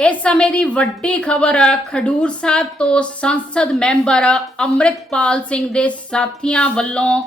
ਇਸ ਸਮੇਂ ਦੀ ਵੱਡੀ ਖਬਰ ਖਡੂਰ ਸਾਹਿਬ ਤੋਂ ਸੰਸਦ ਮੈਂਬਰ ਅੰਮ੍ਰਿਤਪਾਲ ਸਿੰਘ ਦੇ ਸਾਥੀਆਂ ਵੱਲੋਂ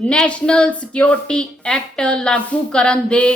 ਨੈਸ਼ਨਲ ਸਿਕਿਉਰਿਟੀ ਐਕਟ ਲਾਗੂ ਕਰਨ ਦੇ,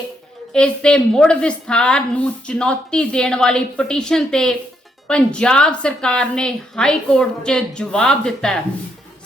ਇਸ ਦੇ ਮੁੜ ਵਿਸਥਾਰ ਨੂੰ ਚੁਣੌਤੀ ਦੇਣ ਵਾਲੀ ਪਟੀਸ਼ਨ ਤੇ ਪੰਜਾਬ ਸਰਕਾਰ ਨੇ ਹਾਈ ਕੋਰਟ 'ਚ ਜਵਾਬ ਦਿੱਤਾ ਹੈ।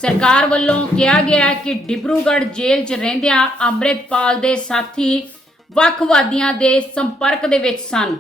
ਸਰਕਾਰ ਵੱਲੋਂ ਕਿਹਾ ਗਿਆ ਕਿ ਡਿਬਰੂਗੜ੍ਹ ਜੇਲ੍ਹ 'ਚ ਰਹਿੰਦਿਆਂ ਅੰਮ੍ਰਿਤਪਾਲ ਦੇ ਸਾਥੀ ਵੱਖਵਾਦੀਆਂ ਦੇ ਸੰਪਰਕ ਦੇ ਵਿੱਚ ਸਨ।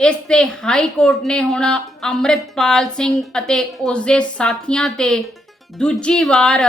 ਇਸ ਤੇ ਹਾਈ ਕੋਰਟ ਨੇ ਹੁਣ ਅੰਮ੍ਰਿਤਪਾਲ ਸਿੰਘ ਅਤੇ ਉਸ ਦੇ ਸਾਥੀਆਂ ਤੇ ਦੂਜੀ ਵਾਰ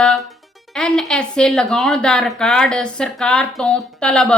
ਐਨਐਸਏ ਲਗਾਉਣ ਦਾ ਰਿਕਾਰਡ ਸਰਕਾਰ ਤੋਂ ਤਲਬ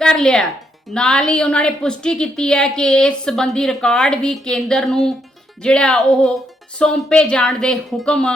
ਕਰ ਲਿਆ। ਨਾਲ ਹੀ ਉਹਨਾਂ ਨੇ ਪੁਸ਼ਟੀ ਕੀਤੀ ਹੈ ਕਿ ਇਸ ਸੰਬੰਧੀ ਰਿਕਾਰਡ ਵੀ ਕੇਂਦਰ ਨੂੰ ਜਿਹੜਾ ਉਹ ਸੌਂਪੇ ਜਾਣ ਦੇ ਹੁਕਮ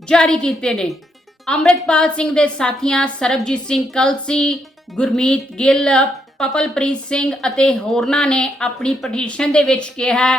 ਜਾਰੀ ਕੀਤੇ ਨੇ। ਅੰਮ੍ਰਿਤਪਾਲ ਸਿੰਘ ਦੇ ਸਾਥੀਆਂ ਸਰਬਜੀਤ ਸਿੰਘ ਕਲਸੀ, ਗੁਰਮੀਤ ਗਿੱਲ ਪਪਲਪ੍ਰੀਤ ਸਿੰਘ ਅਤੇ ਹੋਰਨਾਂ ਨੇ ਆਪਣੀ ਪਟੀਸ਼ਨ ਦੇ ਵਿੱਚ ਕਿਹਾ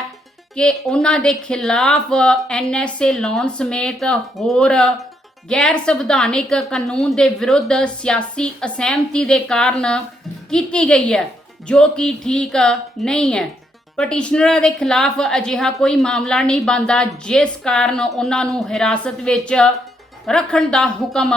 ਕਿ ਉਹਨਾਂ ਦੇ ਖਿਲਾਫ ਐਨਐਸਏ ਲਾਉਣ ਸਮੇਤ ਹੋਰ ਗੈਰ ਸੰਵਿਧਾਨਿਕ ਕਾਨੂੰਨ ਦੇ ਵਿਰੁੱਧ ਸਿਆਸੀ ਅਸਹਿਮਤੀ ਦੇ ਕਾਰਨ ਕੀਤੀ ਗਈ ਹੈ, ਜੋ ਕਿ ਠੀਕ ਨਹੀਂ ਹੈ। ਪਟੀਸ਼ਨਰਾਂ ਦੇ ਖਿਲਾਫ ਅਜਿਹਾ ਕੋਈ ਮਾਮਲਾ ਨਹੀਂ ਬਣਦਾ, ਜਿਸ ਕਾਰਨ ਉਹਨਾਂ ਨੂੰ ਹਿਰਾਸਤ ਵਿੱਚ ਰੱਖਣ ਦਾ ਹੁਕਮ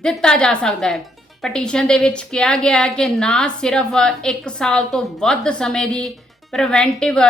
ਦਿੱਤਾ ਜਾ ਸਕਦਾ ਹੈ। ਪਟੀਸ਼ਨ ਦੇ ਵਿੱਚ ਕਿਹਾ ਗਿਆ ਕਿ ਨਾ ਸਿਰਫ 1 ਸਾਲ ਤੋਂ ਵੱਧ ਸਮੇਂ ਦੀ ਪ੍ਰੀਵੈਂਟਿਵ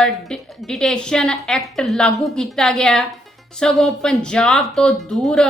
ਡਿਟੇਸ਼ਨ ਐਕਟ ਲਾਗੂ ਕੀਤਾ ਗਿਆ ਸਗੋਂ ਪੰਜਾਬ ਤੋਂ ਦੂਰ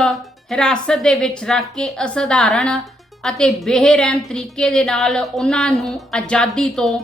ਹਿਰਾਸਤ ਦੇ ਵਿੱਚ ਰੱਖ ਕੇ ਅਸਧਾਰਨ ਅਤੇ ਬੇਰਹਿਮ ਤਰੀਕੇ ਦੇ ਨਾਲ ਉਹਨਾਂ ਨੂੰ ਆਜ਼ਾਦੀ ਤੋਂ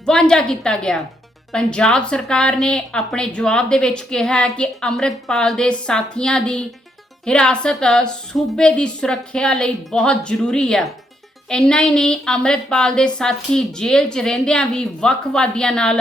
ਵਾਂਝਾ ਕੀਤਾ ਗਿਆ ਪੰਜਾਬ ਸਰਕਾਰ ਨੇ ਆਪਣੇ ਜਵਾਬ ਦੇ ਵਿੱਚ ਕਿਹਾ ਕਿ ਅੰਮ੍ਰਿਤਪਾਲ ਦੇ ਸਾਥੀਆਂ ਦੀ ਹਿਰਾਸਤ ਸੂਬੇ ਦੀ ਸੁਰੱਖਿਆ ਲਈ ਬਹੁਤ ਜ਼ਰੂਰੀ ਹੈ। ਇੰਨਾ ਹੀ ਨਹੀਂ, ਅੰਮ੍ਰਿਤਪਾਲ ਦੇ ਸਾਥੀ ਜੇਲ੍ਹ 'ਚ ਰਹਿੰਦਿਆਂ ਵੀ ਵੱਖਵਾਦੀਆਂ ਨਾਲ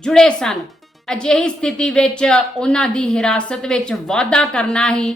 ਜੁੜੇ ਸਨ। ਅਜਿਹੀ ਸਥਿਤੀ ਵਿੱਚ ਉਹਨਾਂ ਦੀ ਹਿਰਾਸਤ ਵਿੱਚ ਵਾਧਾ ਕਰਨਾ ਹੀ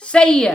ਸਹੀ ਹੈ।